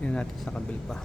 Tingnan natin sa kabil pa.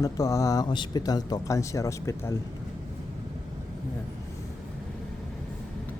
Ano to? ah, hospital to. Cancer hospital.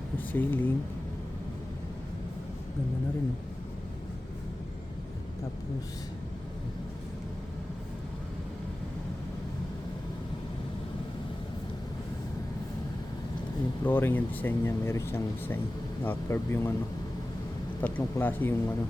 Tapos ceiling. Ganda na rin. Oh. Tapos yung flooring yung design niya meron siyang design naka-curve yung ano tatlong klase yung ano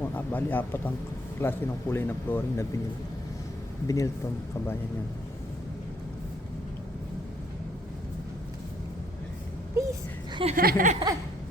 mga bali apat ang klase ng kulay ng flooring na binil binil to kabayan yan Peace.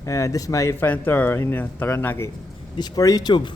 uh, this is my printer in uh, Taranaki this for YouTube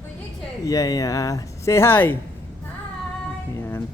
For YouTube. yeah yeah Ah, say hi Hi. Ayan.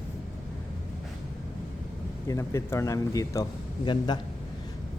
Yan ang pintor namin dito. Ganda.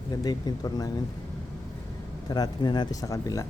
Ganda yung pintor namin. Tara, tingnan natin sa kabila.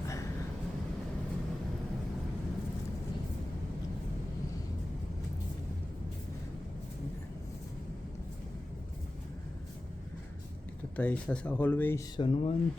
Tayo sa, sa hallway, zone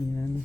1. Yan.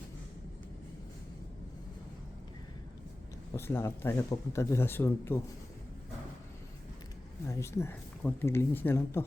Tapos lakad tayo papunta doon sa zone 2. Ayos na. Konting linis na lang to.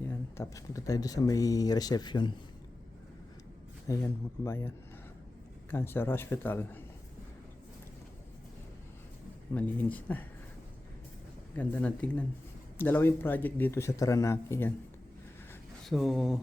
Yan. Tapos punta tayo doon sa may reception. Ayan mga kabayan. Cancer Hospital. Malinis na. Ganda ng tignan. Dalawa yung project dito sa Taranaki yan. So,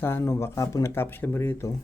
sa ano, baka pag natapos kami rito,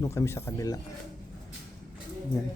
doon kami sa kabila. Yan.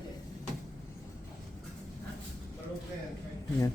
Yan.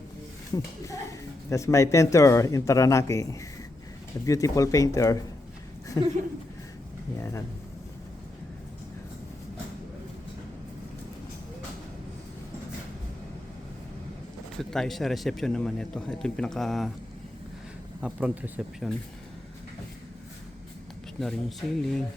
That's my painter in Taranaki. A beautiful painter. Yan. So tayo sa reception naman ito. Ito yung pinaka ah, front reception. Tapos na rin yung ceiling.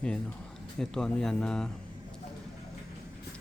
Yan o. Ito ano yan na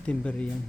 timber yan.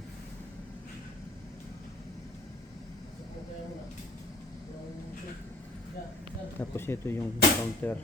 Tapos ito yung counter.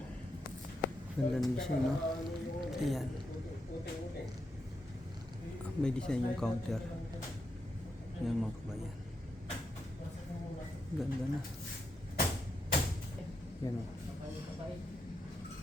Ganda ng design, no? Ayan. May design yung counter. Ayan mga kabayan. Ganda na. Yan o.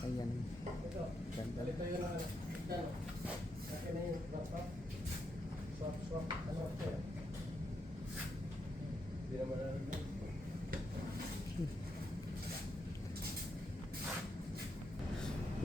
Ayan. Ganda.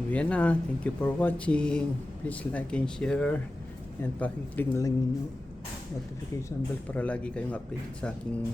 Yan na. Thank you for watching. Please like and share. And pakiclick na lang yung notification bell para lagi kayong update sa aking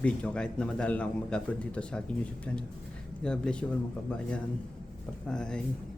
video. Kahit na madala lang ako mag-upload dito sa aking YouTube channel. God bless you all mga kabayan. Bye-bye.